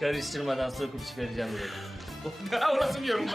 Karıştırmadan sokup çıkaracağım dedim. Orası mı yorum?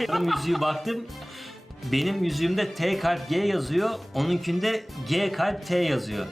Benim yüzüğü baktım. Benim yüzüğümde T kalp G yazıyor. Onunkinde G kalp T yazıyor.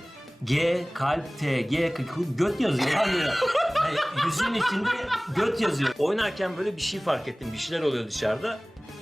G kalp T, G kalp göt yazıyor lan diyor. Yani yüzüğün içinde göt yazıyor. Oynarken böyle bir şey fark ettim. Bir şeyler oluyor dışarıda.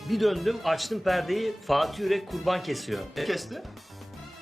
Bir döndüm, açtım perdeyi. Fatih Yürek kurban kesiyor. Kesti.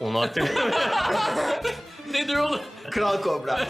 Onu hatırlıyorum. ne diyor oğlum? Kral Kobra.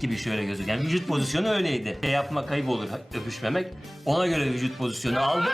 gibi şöyle gözüküyor. Yani vücut pozisyonu öyleydi. Şey yapma kayıp olur öpüşmemek. Ona göre vücut pozisyonu aldım.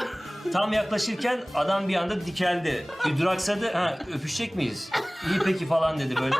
Tam yaklaşırken adam bir anda dikeldi. Bir duraksadı. Ha öpüşecek miyiz? İyi peki falan dedi böyle.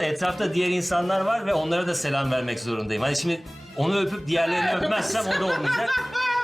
Etrafta diğer insanlar var ve onlara da selam vermek zorundayım. Hani şimdi onu öpüp diğerlerini öpmezsem o da olmayacak.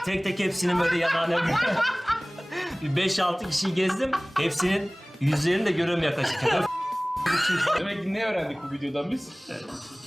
Tek tek hepsinin böyle yanağına bir 5-6 kişiyi gezdim. Hepsinin yüzlerini de görüyorum yaklaşırken. Demek ki ne öğrendik bu videodan biz?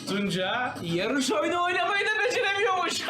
Tunca yarış oyunu oynamayı da beceremiyormuş.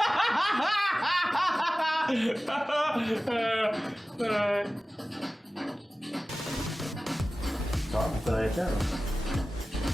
Tamam bu kadar yeter mi?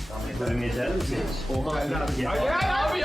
Tamam bölüm yeterli mi senin için? Hayır abi.